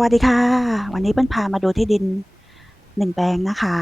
วัสดีค่ะ วันนี้เปิ้ลพามาดูที่ดินหนึ่งแปลงนะคะ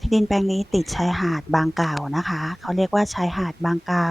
ที่ดินแปลงนี้ติดชายหาดบางเก่านะคะ เขาเรียกว่าชายหาดบางเก่า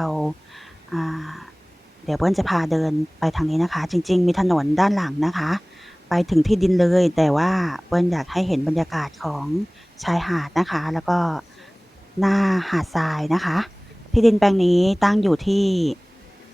อ่าเดี๋ยวเปิ้ลจะพาเดินไปทางนี้นะคะ จริง ๆ มีถนนด้านหลังนะคะ ไปถึงที่ดินเลย แต่ว่าเปิ้ลอยากให้เห็นบรรยากาศของชายหาดนะคะ แล้วก็หน้าหาดทรายนะคะ ที่ดินแปลงนี้ตั้งอยู่ที่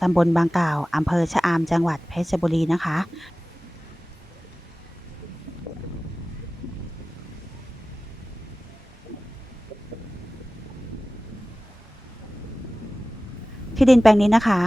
ตำบลบางเก่าอำเภอชะอำจังหวัดเพชรบุรีนะคะ ที่ดินแปลงนี้นะคะ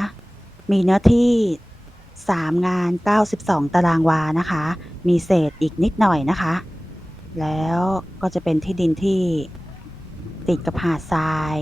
มีเนื้อที่ 3 งาน 92 ตารางวานะคะ มีเศษอีกนิดหน่อยนะคะ แล้วก็จะเป็นที่ดินที่ติดกับหาดทราย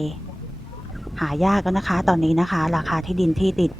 หายากแล้วนะคะ ตอนนี้นะคะ ราคาที่ดินที่ติด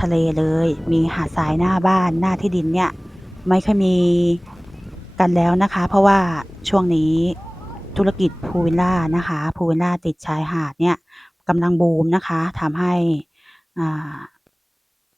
ทะเลเลย มีหาดทรายหน้าบ้านหน้าที่ดินเนี่ย ไม่ค่อยมีกันแล้วนะคะ เพราะว่าช่วงนี้ธุรกิจพูลวิลล่านะคะพูลวิลล่าติดชายหาดเนี่ย กำลังบูมนะคะทำให้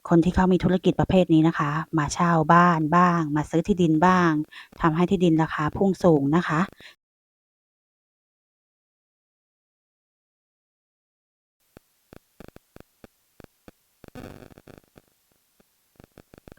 คนที่เขามีธุรกิจประเภทนี้นะคะ มาเช่าบ้านบ้าง มาซื้อที่ดินบ้างทำให้ที่ดินราคาพุ่งสูงนะคะ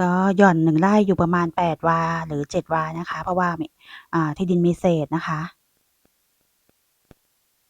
ก็หย่อน1ไร่อยู่ประมาณ 8 วาหรือ 7 วานะคะ เพราะว่ามีอ่าที่ดินมีเศษนะคะ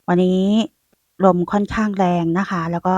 วันนี้ ลมค่อนข้างแรงนะคะ แล้วก็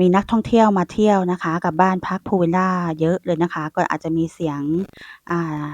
มีนักท่องเที่ยวมาเที่ยวนะคะ กับบ้านพักพูลวิลล่าเยอะเลยนะคะ ก็อาจจะมีเสียงอ่า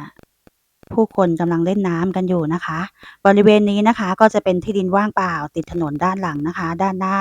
ผู้คนกำลังเล่นน้ำกันอยู่นะคะ บริเวณนี้นะคะ ก็จะเป็นที่ดินว่างเปล่า ติดถนนด้านหลังนะคะ ด้านหน้า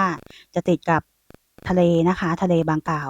จะติดกับทะเลนะคะ ทะเลบางเก่า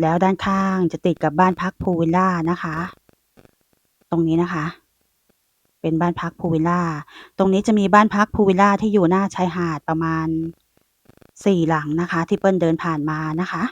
แล้วด้านข้างจะติดกับบ้านพักพูลวิลล่านะคะ ตรงนี้นะคะ เป็นบ้านพักพูลวิลล่า ตรงนี้จะมีบ้านพักพูลวิลล่าที่อยู่หน้าชายหาดประมาณ4หลังนะคะ ที่เปิ้ลเดินผ่านมานะคะ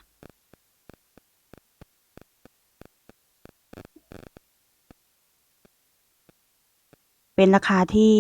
เป็นราคาที่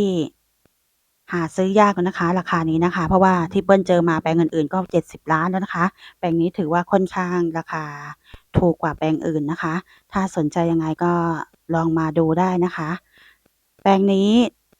หาซื้อยากนะคะ ราคานี้นะคะ เพราะว่าที่เปิ้ลเจอมาแปลงอื่นๆก็ 70 ล้านแล้วนะคะ แปลงนี้ถือว่าค่อนข้างราคาถูกกว่าแปลงอื่นนะคะ ถ้าสนใจยังไงก็ลองมาดูได้นะคะ แปลงนี้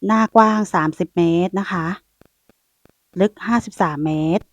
หน้ากว้าง 30 เมตรนะคะ ลึก 53 เมตร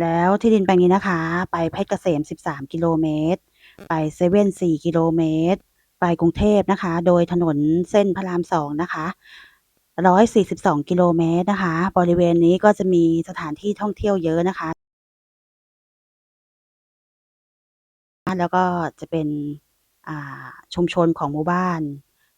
แล้วที่ดินแปลงนี้นะคะ ไปเพชรเกษม 13 กิโลเมตร ไปเซเว่น4กิโลเมตร ไปกรุงเทพนะคะ โดยถนนเส้นพระราม2นะคะ142 กิโลเมตรนะคะ บริเวณนี้ก็จะมีสถานที่ท่องเที่ยวเยอะนะคะ แล้วก็จะเป็น ชุมชนของหมู่บ้าน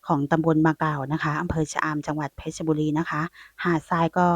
ของตำบลบาเก่านะคะอำเภอชะอำจังหวัดเพชรบุรีนะคะ หาดทรายก็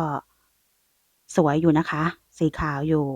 สวยอยู่นะคะ สีขาวอยู่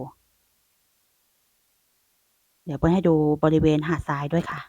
เดี๋ยวเปิ้ลให้ดูบริเวณหาดทรายด้วยค่ะ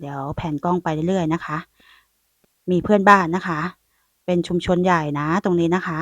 เดี๋ยวแผ่นกล้องไปเรื่อยๆนะคะ มีเพื่อนบ้านนะคะ เป็นชุมชนใหญ่นะตรงนี้นะคะ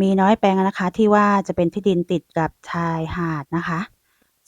มีน้อยแปลงนะคะที่ว่าจะเป็นที่ดินติดกับชายหาดนะคะ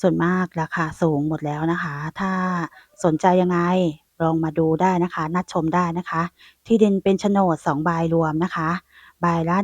ส่วนมากราคาสูงหมดแล้วนะคะ ถ้าสนใจยังไงลองมาดูได้นะคะ นัดชมได้นะคะ ที่ดินเป็นโฉนด2ใบรวมนะคะ ใบละ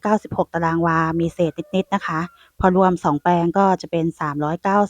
196 ตารางวา มีเศษนิดๆนะคะ พอรวม 2 แปลงก็จะเป็น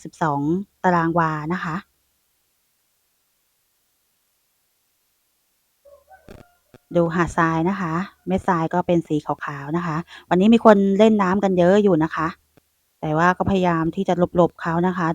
392 ตารางวานะคะ ดูหาดทรายนะคะ เม็ดทรายก็เป็นสีขาวๆนะคะ วันนี้มีคนเล่นน้ำกันเยอะอยู่นะคะ แต่ว่าก็พยายามที่จะหลบๆเขานะคะ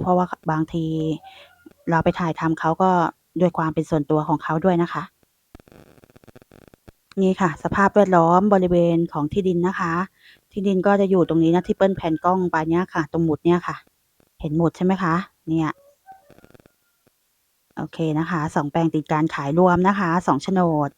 เพราะว่าบางทีเราไปถ่ายทำเขาก็ด้วยความเป็นส่วนตัวของเขาด้วยนะคะ นี่ค่ะ สภาพแวดล้อมบริเวณของที่ดินนะคะ ที่ดินก็จะอยู่ตรงนี้นะที่เปิ้ลแพนกล้องไปเนี่ยค่ะ ตรงหมุดเนี่ยค่ะ เห็นหมุดใช่ไหมคะ?เนี่ยโอเคนะคะ2แปลงติดกันขายรวมนะคะ2โฉนด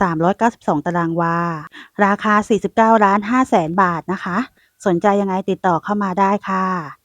392 ตารางวา ราคา 49ล้าน5แสนบาทนะคะ สนใจยังไงติดต่อเข้ามาได้ค่ะ